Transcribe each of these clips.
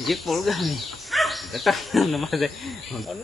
ඉජෙක් පොල් ගන්නේ. ගතන්න මට ඔන්න.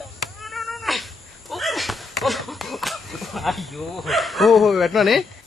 අයියෝ. හෝ හෝ වැටුණා නේ ඈ?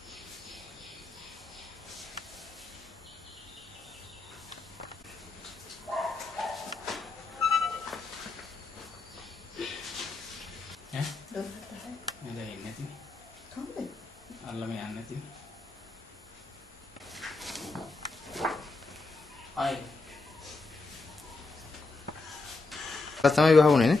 ඊට තමයි විවාහ වුණේ නේ.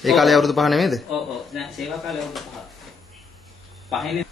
ඒ කාලේ අවුරුදු 5 නෙමෙයිද ඔව් ඔව්. දැන් සේවා කාලේ වුණ පහ. පහේනේ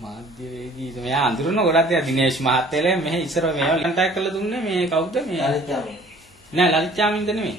මාධ්‍යවේදී මෙයා අඳුරන ගොඩක් දෙයක් දිනේෂ් මහත්තයලා මෙහෙ ඉස්සර මේව කන්ටැක්ට් කරලා දුන්නේ මේ කවුද? මේ ලලිතාමේ. නෑ ලලිත් චාමින්ද නෙමෙයි.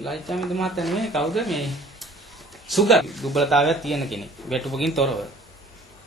ලලිත් චාමින්ද මහත්තයා නෙමෙයි. කවුද? මේ සුගත් දුබලතාවයක් තියෙන කෙනෙක්. වැටුපකින් තොරව.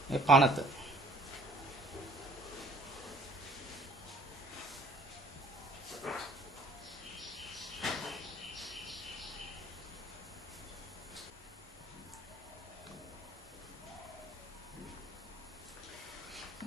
ඒ පනත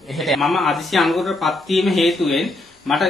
එහෙට මම අදිසි අනුකූලටපත් වීම හේතුවෙන් මට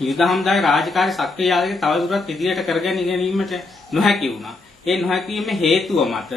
යුද හමුදාවේ රාජකාරී සක්‍රියාවක තවදුරටත් ඉදිරියට කරගෙන ගැනීමට නොහැකි වුණා. ඒ නොහැකි වීම හේතුව මත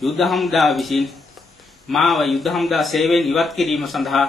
යුද හමුදාව විසින් මාව යුද හමුදා සේවයෙන් ඉවත් කිරීම සඳහා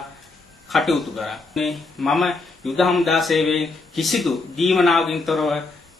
කටයුතු කරා. මේ මම යුද හමුදා සේවයෙන් කිසිදු දීමනාවකින් තොරව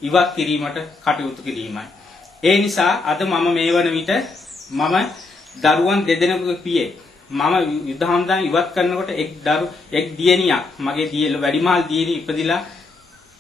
ඉවත් කිරීමට කටයුතු කිරීමයි. ඒ නිසා අද මම මේ වන විට මම දරුවන් දෙදෙනෙකුගේ පියෙක්. මම යුද හමුදාන් ඉවත් කරනකොට එක් දරු එක් දියණියක් මගේ දියල වැඩිමහල් දියණි ඉපදිලා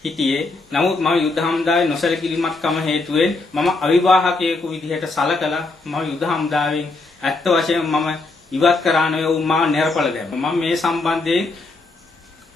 හිටියේ. නමුත් මම යුද හමුදාවේ නොසලකිලිමත්කම හේතුවෙන් මම අවිවාහකයෙකු විදිහට සලකලා මම යුද හමුදාවෙන් ඇත්ත වශයෙන්ම මම ඉවත් කරා නෙවෙයි උන් මාව නිරපල දැම්මා. මම මේ සම්බන්ධයෙන්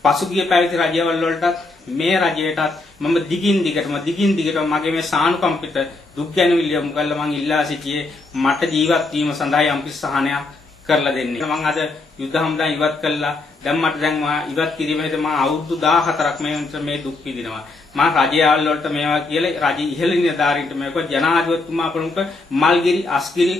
පසුගිය පැවති රජවල් වලටත් මේ රජයටත් මම දිගින් දිගටම දිගින් දිගටම මගේ මේ සානුකම්පිත දුක් ගැනවිල්ල යොමු කළා මං ඉල්ලා සිටියේ මට ජීවත් වීම සඳහා යම්කිසි සහනයක් කරලා දෙන්නේ. මං අද යුද්ධ හමුදා ඉවත් කළා. දැන් මට දැන් මා ඉවත් කිරීමේදී මම අවුරුදු 14ක් මේ මේ දුක් විඳිනවා. මම රජයාල් වලට මේවා කියලා රජ ඉහළ නිලධාරීන්ට මේක ජනාධිපතිතුමා ප්‍රමුඛ මල්ගිරි අස්ගිරි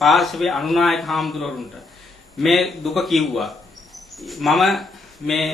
පාර්ශවයේ අනුනායක හාමුදුරුවන්ට මේ දුක කිව්වා. මම මේ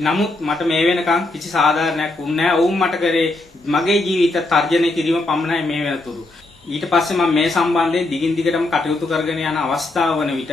නමුත් මට මේ වෙනකන් කිසි සාධාරණයක් වුණේ නැහැ. ඔවුන් මට කරේ මගේ ජීවිත තර්ජනය කිරීම පමණයි මේ වෙනතුරු. ඊට පස්සේ මම මේ සම්බන්ධයෙන් දිගින් දිගටම කටයුතු කරගෙන යන අවස්ථාව වන විට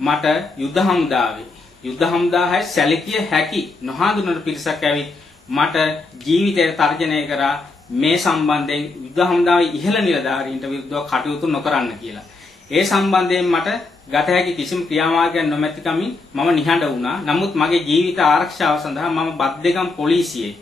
මට යුද හමුදාවේ යුද හමුදාහය සැලකිය හැකි නොහඳුනන පිරිසක් ඇවිත් මට ජීවිතයට තර්ජනය කරා මේ සම්බන්ධයෙන් යුද හමුදාවේ ඉහළ නිලධාරීන්ට විරුද්ධව කටයුතු නොකරන්න කියලා. ඒ සම්බන්ධයෙන් මට ගත හැකි කිසිම ක්‍රියාමාර්ගයක් නොමැතිකමින් මම නිහඬ වුණා. නමුත් මගේ ජීවිත ආරක්ෂාව සඳහා මම බද්දේගම් පොලිසියේ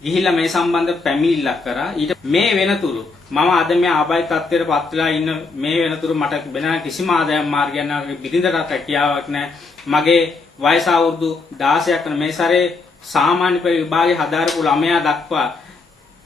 ගිහිල්ලා මේ සම්බන්ධ පැමිණිල්ලක් කරා. ඊට මේ වෙනතුරු මම අද මේ ආබාධ තත්ත්වයට පත් වෙලා ඉන්න මේ වෙනතුරු මට වෙන කිසිම ආදායම් මාර්ගයක් නැහැ. බිරිඳට හැකියාවක් නැහැ. මගේ වයස අවුරුදු 16ක් වෙන මේ සැරේ සාමාන්‍ය පෙළ විභාගයේ හදාරපු ළමයා දක්වා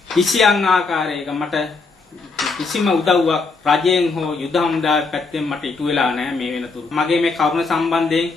කිසියම් ආකාරයක මට කිසිම උදව්වක් රජයෙන් හෝ යුද හමුදාවේ පැත්තෙන් මට ඉටු වෙලා නැහැ මේ වෙනතුරු. මගේ මේ කරුණ සම්බන්ධයෙන්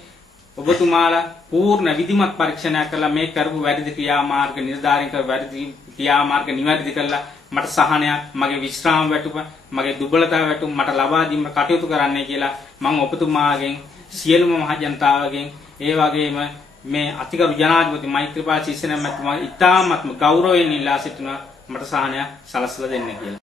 ඔබතුමාලා පූර්ණ විධිමත් පරීක්ෂණයක් කළා මේ කරපු වැරදි ක්‍රියාමාර්ග නිර්ධාරණය කර වැරදි ක්‍රියාමාර්ග නිවැරදි කළා මට සහනයක් මගේ විශ්‍රාම වැටුප මගේ දුබලතාව වැටුප මට ලබා දීම කටයුතු කරන්නයි කියලා මම ඔබතුමාගෙන් සියලුම මහ ජනතාවගෙන් ඒ වගේම මේ අතිගරු ජනාධිපති මෛත්‍රීපාල සිරිසේන මහත්මයා ඉතාමත්ම ගෞරවයෙන් ඉල්ලා සිටිනවා. මට සහනයක් සලස්ලා දෙන්න කියලා.